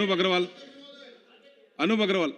अनुप अग्रवाल अनुप अग्रवाल.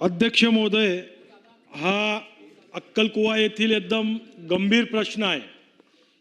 अध्यक्ष महोदय हा अक्कलकुवा येथील एकदम गंभीर प्रश्न आहे.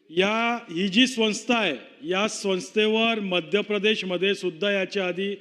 या ही जी संस्था आहे या संस्थेवर मध्य प्रदेशमध्ये सुद्धा याच्या आधी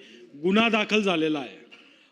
गुन्हा दाखल झालेला आहे.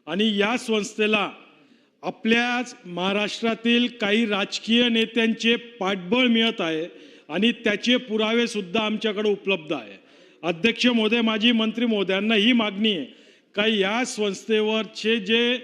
आणि या संस्थेला आपल्याच महाराष्ट्रातील काही राजकीय नेत्यांचे पाठबळ मिळत आहे आणि त्याचे पुरावेसुद्धा आमच्याकडे उपलब्ध आहे. अध्यक्ष महोदय माजी मंत्री महोदयांना ही मागणी आहे. का या संस्थेवरचे जे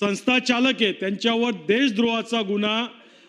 संस्थाचालक आहे त्यांच्यावर देशद्रोहाचा गुन्हा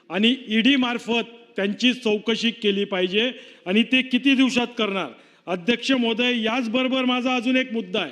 आणि ईडी मार्फत त्यांची चौकशी केली पाहिजे आणि ते किती दिवसात करणार? अध्यक्ष महोदय याचबरोबर माझा अजून एक मुद्दा आहे.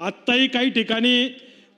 आत्ताही काही ठिकाणी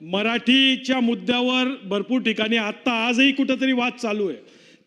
मराठीच्या मुद्द्यावर भरपूर ठिकाणी आत्ता आजही कुठंतरी वाद चालू आहे.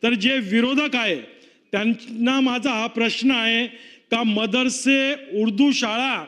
तर जे विरोधक आहे त्यांना माझा हा प्रश्न आहे का मदरसे उर्दू शाळा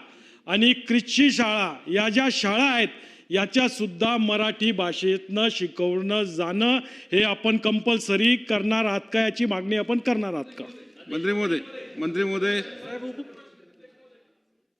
आणि ख्रिश्ची शाळा या ज्या शाळा आहेत याच्या सुद्धा मराठी भाषेतनं शिकवणं जाणं हे आपण कंपल्सरी करणार आहात का? याची मागणी आपण करणार आहात का? मंत्री महोदय मंत्री महोदय.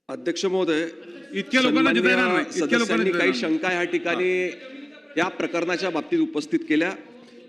अध्यक्ष महोदय इतक्या लोकांना सन्माननीय जिता येणार नाही. इतक्या लोकांना सदस्यांनी जिता काही येणार नाही. शंका या ठिकाणी या प्रकरणाच्या बाबतीत उपस्थित केल्या.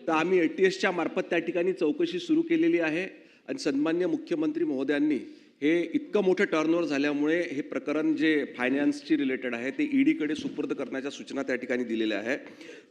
तर आम्ही एटीएसच्या मार्फत त्या ठिकाणी चौकशी सुरू केलेली आहे. आणि सन्मान्य मुख्यमंत्री महोदयांनी हे इतकं मोठं टर्नओव्हर झाल्यामुळे हे प्रकरण जे फायनान्सची रिलेटेड आहे ते ईडीकडे सुपूर्द करण्याच्या सूचना त्या ठिकाणी दिलेल्या आहे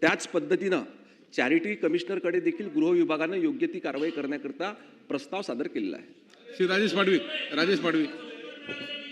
त्याच पद्धतीनं चॅरिटी कमिशनरकडे देखील गृह विभागानं योग्य ती कारवाई करण्याकरता प्रस्ताव सादर केलेला आहे. श्री राजेश पाडवी राजेश पाडवी.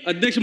अध्यक्ष